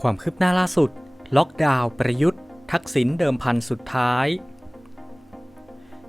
ความคืบหน้าล่าสุด ล็อกดาวน์ประยุทธ์ ทักษิณเดิมพันสุดท้าย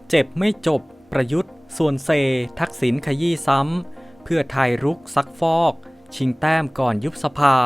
เจ็บไม่จบประยุทธ์ ส่วนเซ ทักษิณขยี้ซ้ำ เพื่อไทยรุกซักฟอก ชิงแต้มก่อนยุบสภา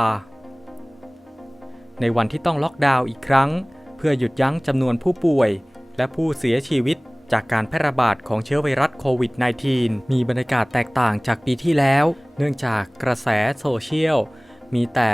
ในวันที่ต้องล็อกดาวน์อีกครั้ง เพื่อหยุดยั้งจำนวนผู้ป่วย และผู้เสียชีวิตจากการแพร่ระบาดของเชื้อไวรัสโควิด -19 มีบรรยากาศแตกต่างจากปีที่แล้ว เนื่องจากกระแสโซเชียล มีแต่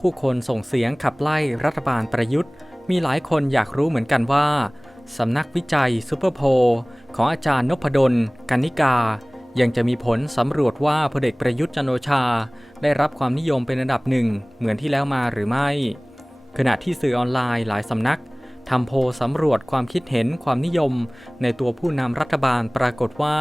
ผู้คนส่งเสียงขับไล่รัฐบาลประยุทธ์ มีหลายคนอยากรู้เหมือนกันว่าสำนักวิจัยซูเปอร์โพลของอาจารย์นพดลกันนิกา ยังจะมีผลสำรวจว่าพลเอกประยุทธ์จันโอชา ได้รับความนิยมเป็นอันดับหนึ่งเหมือนที่แล้วมาหรือไม่ ขณะที่สื่อออนไลน์หลายสำนักทำโพลสำรวจความคิดเห็นความนิยม ในตัวผู้นำรัฐบาลปรากฏว่า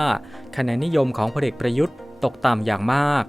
คะแนนนิยมของพลเอกประยุทธ์ตกต่ำอย่างมาก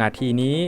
นาทีนี้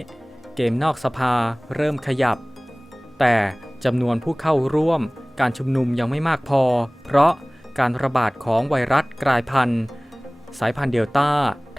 เกมนอกสภาเริ่มขยับ แต่จำนวนผู้เข้าร่วมการชุมนุมยังไม่มากพอ เพราะการระบาดของไวรัสกลายพันธุ์ สายพันธุ์เดลต้า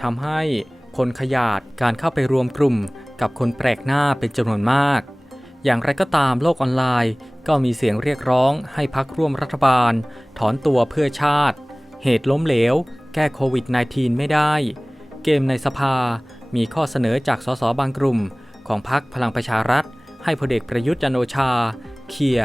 ทำให้คนขยาดการเข้าไปรวมกลุ่มกับคนแปลกหน้าเป็นจำนวนมาก อย่างไรก็ตามโลกออนไลน์ก็มีเสียงเรียกร้องให้พักร่วมรัฐบาล ถอนตัวเพื่อชาติ เหตุล้มเหลว แก้โควิด -19 ไม่ได้ เกมในสภามีข้อเสนอจากสสบางกลุ่ม ของพักพลังประชารัฐ ให้พลเอกประยุทธ์จันโอชา เคีย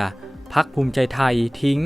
พักภูมิใจไทยทิ้ง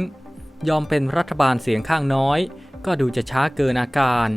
ยอมเป็นรัฐบาลเสียงข้างน้อย ก็ดูจะช้าเกินอาการ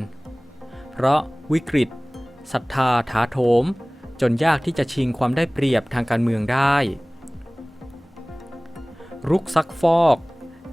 เพราะวิกฤตศรัทธาถาโถม จนยากที่จะชิงความได้เปรียบทางการเมืองได้ รุกซักฟอก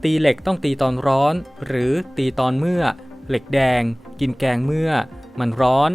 ตีเหล็กต้องตีตอนร้อน หรือตีตอนเมื่อ เหล็กแดง กินแกงเมื่อ มันร้อน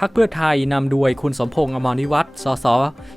พักเพื่อไทยนำโดยคุณสมพงษ์อมรนิวัฒน์สส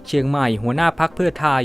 เชียงใหม่ หัวหน้าพักเพื่อไทย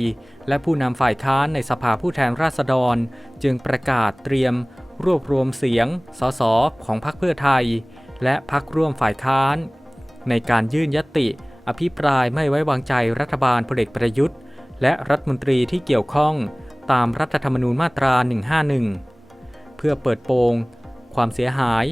และผู้นำฝ่ายค้านในสภาผู้แทนราษฎร จึงประกาศเตรียม รวบรวมเสียง สส ของพักเพื่อไทย และพักร่วมฝ่ายค้าน ในการยื่นยติ อภิปรายไม่ไว้วางใจรัฐบาลพลเอกประยุทธ์ และรัฐมนตรีที่เกี่ยวข้องตามรัฐธรรมนูญมาตรา 151 เพื่อเปิดโปงความเสียหาย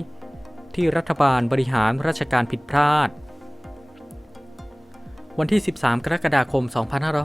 ที่รัฐบาลบริหารราชการผิดพลาด วันที่ 13 กรกฎาคม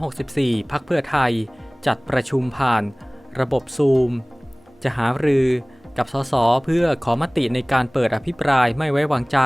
2564 พักเพื่อไทยจัดประชุมผ่านระบบซูม จะหารือกับสสเพื่อขอมติในการเปิดอภิปรายไม่ไว้วางใจ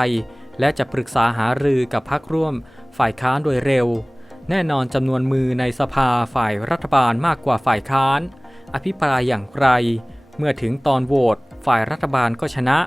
และจะปรึกษาหารือกับพักร่วมฝ่ายค้านโดยเร็ว แน่นอนจำนวนมือในสภาฝ่ายรัฐบาลมากกว่าฝ่ายค้าน อภิปรายอย่างไร เมื่อถึงตอนโหวตฝ่ายรัฐบาลก็ชนะ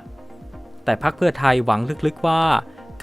แต่พักเพื่อไทยหวังลึกๆว่า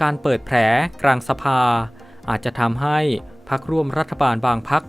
การเปิดแผลกลางสภา อาจจะทำให้พักร่วมรัฐบาลบางพัก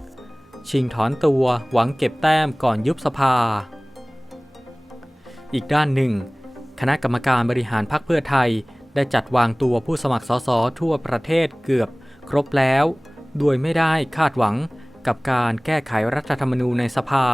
ชิงถอนตัวหวังเก็บแต้มก่อนยุบสภา อีกด้านหนึ่ง คณะกรรมการบริหารพรรคเพื่อไทย ได้จัดวางตัวผู้สมัครสสทั่วประเทศเกือบครบแล้วโดยไม่ได้คาดหวังกับการแก้ไขรัฐธรรมนูญในสภา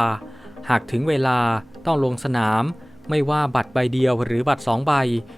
หากถึงเวลาต้องลงสนาม ไม่ว่าบัตรใบเดียวหรือบัตรสองใบ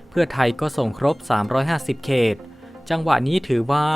เพื่อไทยก็ส่งครบ 350 เขต จังหวะนี้ถือว่า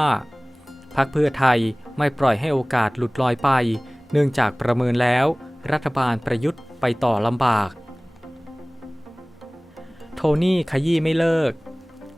พักเพื่อไทยไม่ปล่อยให้โอกาสหลุดลอยไป เนื่องจากประเมินแล้ว รัฐบาลประยุทธ์ไปต่อลำบาก โทนี่ขยี้ไม่เลิก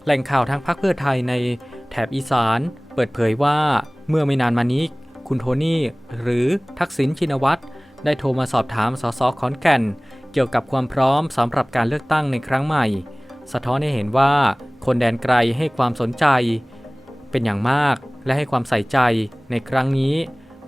แหล่งข่าวทางพรรคเพื่อไทยในแถบอีสาน เปิดเผยว่าเมื่อไม่นานมานี้ คุณโทนี่หรือทักษิณชินวัตรได้โทรมาสอบถามสสขอนแก่น เกี่ยวกับความพร้อมสำหรับการเลือกตั้งในครั้งใหม่ สะท้อนให้เห็นว่าคนแดนไกลให้ความสนใจ เป็นอย่างมากและให้ความใส่ใจในครั้งนี้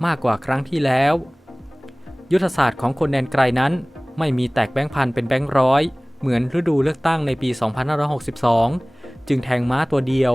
มากกว่าครั้งที่แล้ว ยุทธศาสตร์ของคนแดนไกลนั้น ไม่มีแตกแบงค์พันเป็นแบงค์ร้อย เหมือนฤดูเลือกตั้งในปี 2562 จึงแทงม้าตัวเดียว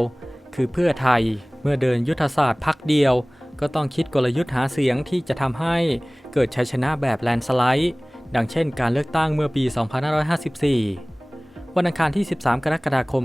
คือเพื่อไทยเมื่อเดินยุทธศาสตร์พักเดียว ก็ต้องคิดกลยุทธ์หาเสียงที่จะทำให้เกิดชัยชนะแบบแลนสไลด์ ดังเช่นการเลือกตั้งเมื่อปี 2554 วันอังคารที่ 13 กรกฎาคม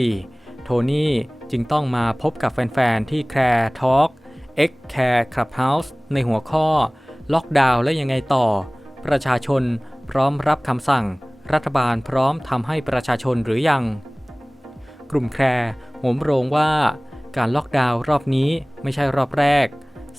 2564 โทนี่จึงต้องมาพบกับแฟน ๆ ที่แคร์ทอล์ก X Care Clubhouse ในหัวข้อ ล็อกดาวน์และยังไงต่อ ประชาชนพร้อมรับคำสั่ง รัฐบาลพร้อมทำให้ประชาชนหรือยัง กลุ่มแคร์โหมโรงว่าการล็อกดาวน์รอบนี้ไม่ใช่รอบแรก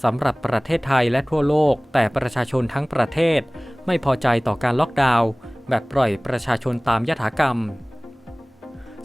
สำหรับประเทศไทยและทั่วโลก แต่ประชาชนทั้งประเทศ ไม่พอใจต่อการล็อกดาวน์แบบปล่อยประชาชนตามยถากรรม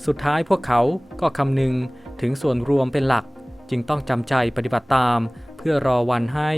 สุดท้ายพวกเขาก็คำนึงถึงส่วนรวมเป็นหลัก จึงต้องจำใจปฏิบัติตามเพื่อพื่อรอวันให้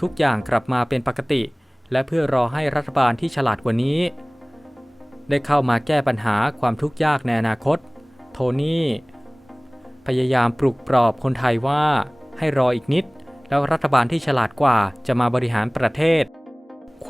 ทุกอย่างกลับมาเป็นปกติ และเพื่อรอให้รัฐบาลที่ฉลาดกว่านี้ ได้เข้ามาแก้ปัญหาความทุกข์ยากในอนาคต โทนี่พยายามปลุกปลอบคนไทยว่าให้รออีกนิด แล้วรัฐบาลที่ฉลาดกว่าจะมาบริหารประเทศ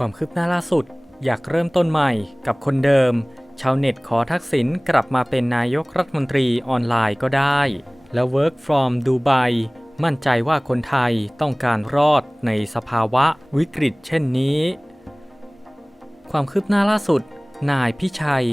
ความคืบหน้าล่าสุด อยากเริ่มต้นใหม่กับคนเดิม ชาวเน็ตขอทักษิณกลับมาเป็นนายกรัฐมนตรีออนไลน์ก็ได้ แล้ว Work from Dubai มั่นใจว่าคนไทยต้องการรอดในสภาวะวิกฤตเช่นนี้ ความคืบหน้าล่าสุด นายพิชัย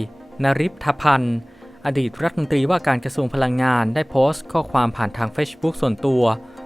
นริพพันธ์อดีตรัฐมนตรีว่าการกระทรวงพลังงานได้โพสต์ข้อความผ่านทาง Facebook ส่วนตัว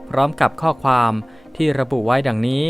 พร้อมกับข้อความที่ระบุไว้ดังนี้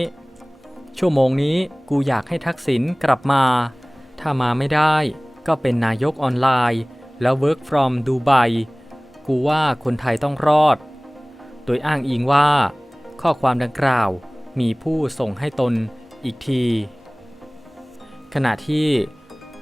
ชั่วโมงนี้กูอยากให้ทักษิณกลับมา ถ้ามาไม่ได้ก็เป็นนายกออนไลน์ แล้ว work from Dubai กูว่าคนไทยต้องรอด โดยอ้างอิงว่า ข้อความดังกล่าวมีผู้ส่งให้ตนอีกที ขณะที่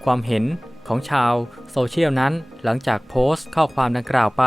ความเห็นของชาวโซเชียลนั้นหลังจากโพสต์ข้อความดังกล่าวไป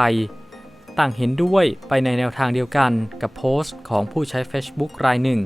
ต่างเห็นด้วยไปในแนวทางเดียวกันกับโพสต์ของผู้ใช้ Facebook รายหนึ่ง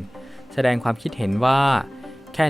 แสดงความคิดเห็นว่า แค่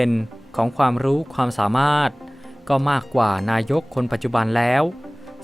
1%ของความรู้ความสามารถ ก็มากกว่านายกคนปัจจุบันแล้ว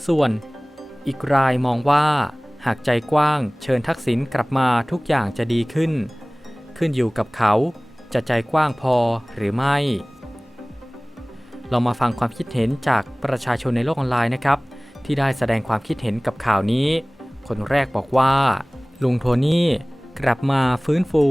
ส่วนอีกรายมองว่า หากใจกว้างเชิญทักษิณกลับมาทุกอย่างจะดีขึ้น ขึ้นอยู่กับเขาจะใจกว้างพอหรือไม่เรามาฟังความคิดเห็นจากประชาชนในโลกออนไลน์นะครับ ที่ได้แสดงความคิดเห็นกับข่าวนี้ คนแรกบอกว่า ลุงโทนี่กลับมาฟื้นฟู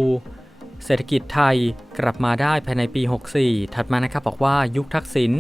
เศรษฐกิจไทยกลับมาได้ภายในปี 64 ถัดมานะครับบอกว่ายุคทักษิณ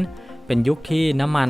เป็นยุคที่น้ำมัน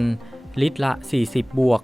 ลิตรละ 40 บวก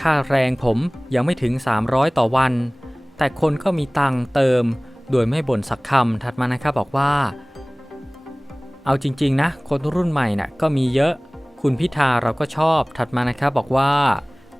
ค่าแรงผมยังไม่ถึง 300 ต่อวัน แต่คนก็มีตังเติม โดยไม่บ่นสักคำถัดมานะครับบอกว่า เอาจริงๆนะ คนรุ่นใหม่น่ะก็มีเยอะ คุณพิธาเราก็ชอบถัดมานะครับบอกว่า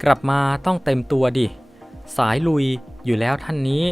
กลับมาต้องเต็มตัวดิ สายลุยอยู่แล้วท่านนี้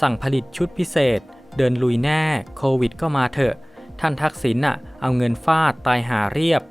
สั่งผลิตชุดพิเศษ เดินลุยแน่ โควิดก็มาเถอะ ท่านทักษิณน่ะ เอาเงินฟาดตายหาเรียบ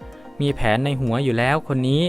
มีแผนในหัวอยู่แล้วคนนี้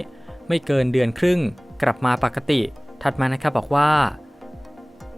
ไม่เกินเดือนครึ่ง กลับมาปกติ ถัดมานะครับบอกว่า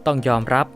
ต้องยอมรับ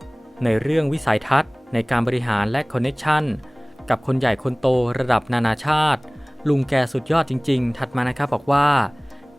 ในเรื่องวิสัยทัศน์ ในการบริหารและคอนเน c ชันกับคนใหญ่คนโตระดับนานาชาติ ลุงแกสุดยอดจริง ๆ ถัดมานะครับบอกว่า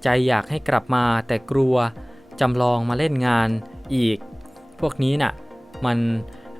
ใจอยากให้กลับมาแต่กลัวจำลองมาเล่นงานอีก พวกนี้น่ะ มัน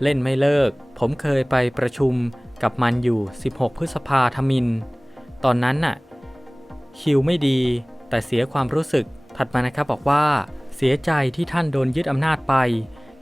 เล่นไม่เลิก ผมเคยไปประชุมกับมันอยู่ 16 พฤษภาธมิน ตอนนั้นน่ะ คิวไม่ดี แต่เสียความรู้สึก ถัดมานะครับบอกว่า เสียใจที่ท่านโดนยึดอำนาจไป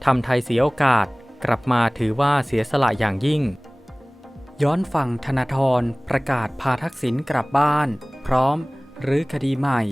ทำไทยเสียโอกาส กลับมาถือว่าเสียสละอย่างยิ่ง ย้อนฝั่งธนาธรประกาศพาทักษิณกลับบ้าน พร้อมหรือคดีใหม่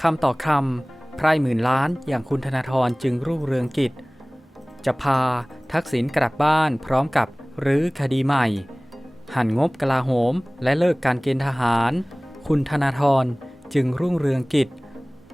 คำต่อคำไพร่หมื่นล้านอย่างคุณธนาธรจึงรุ่งเรืองกิจ จะพาทักษิณกลับบ้านพร้อมกับรื้อคดีใหม่ หันงบกลาโหมและเลิกการเกณฑ์ทหาร คุณธนาธรจึงรุ่งเรืองกิจ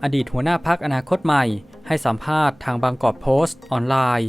อดีตหัวหน้าพักอนาคตใหม่ ให้สัมภาษณ์ทางบางกอกโพสต์ออนไลน์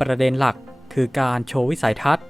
ประเด็นหลักคือการโชว์วิสัยทัศน์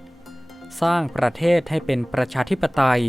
สร้างประเทศให้เป็นประชาธิปไตย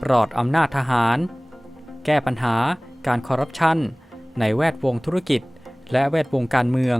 ปลอดอำนาจทหาร แก้ปัญหาการคอร์รัปชันในแวดวงธุรกิจ และแวดวงการเมือง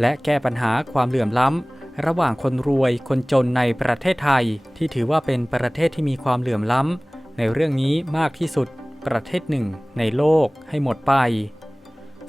และแก้ปัญหาความเหลื่อมล้ำ ระหว่างคนรวยคนจนในประเทศไทย ที่ถือว่าเป็นประเทศที่มีความเหลื่อมล้ำ ในเรื่องนี้มากที่สุดประเทศหนึ่งในโลกให้หมดไป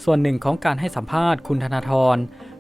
ส่วนหนึ่งของการให้สัมภาษณ์คุณธนาธร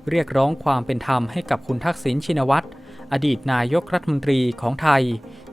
เรียกร้องความเป็นธรรมให้กับคุณทักษิณชินวัตรอดีตนายกรัฐมนตรีของไทย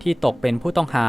ที่ตกเป็นผู้ต้องหา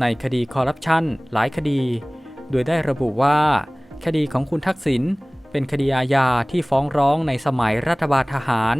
ในคดีคอร์รัปชันหลายคดี โดยได้ระบุว่า คดีของคุณทักษิณ เป็นคดีอาญาที่ฟ้องร้องในสมัยรัฐบาลทหาร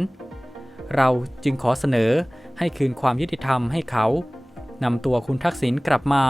เราจึงขอเสนอให้คืนความยุติธรรมให้เขานำตัวคุณทักษิณกลับมา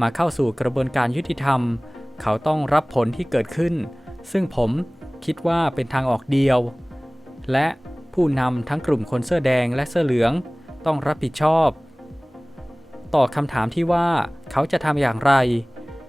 มาเข้าสู่กระบวนการยุติธรรม เขาต้องรับผลที่เกิดขึ้น ซึ่งผมคิดว่าเป็นทางออกเดียว และผู้นำทั้งกลุ่มคนเสื้อแดงและเสื้อเหลืองต้องรับผิดชอบ ต่อคำถามที่ว่าเขาจะทำอย่างไร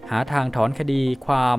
หาทางถอนคดีความ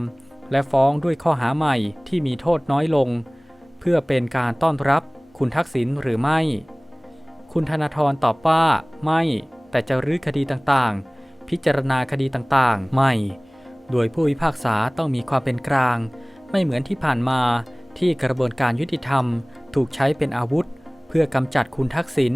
และฟ้องด้วยข้อหาใหม่ที่มีโทษน้อยลง เพื่อเป็นการต้อนรับคุณทักษิณหรือไม่ คุณธนาธรตอบว่าไม่ แต่จะรื้อคดีต่างๆ พิจารณาคดีต่างๆไม่ โดยผู้พิพากษาต้องมีความเป็นกลาง ไม่เหมือนที่ผ่านมาที่กระบวนการยุติธรรม ถูกใช้เป็นอาวุธ เพื่อกำจัดคุณทักษิณ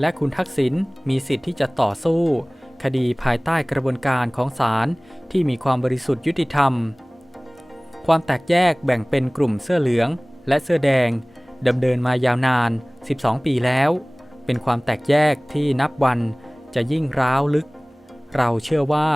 และคุณทักษิณมีสิทธิ์ที่จะต่อสู้ คดีภายใต้กระบวนการของศาลที่มีความบริสุทธิ์ยุติธรรม ความแตกแยกแบ่งเป็นกลุ่มเสื้อเหลืองและเสื้อแดงดำเนินมายาวนาน 12 ปีแล้ว เป็นความแตกแยกที่นับวันจะยิ่งร้าวลึก เราเชื่อว่า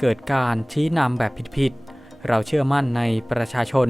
เกิดการชี้นำแบบผิดๆ เราเชื่อมั่นในประชาชน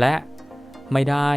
และไม่ได้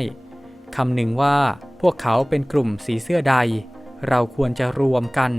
คำหนึ่งว่าพวกเขาเป็นกลุ่มสีเสื้อใด เราควรจะรวมกัน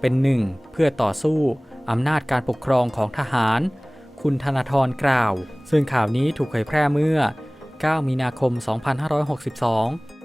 เป็นหนึ่งเพื่อต่อสู้อำนาจการปกครองของทหาร คุณธนาธรกล่าว ซึ่งข่าวนี้ถูกเผยแพร่เมื่อ 9 มีนาคม 2562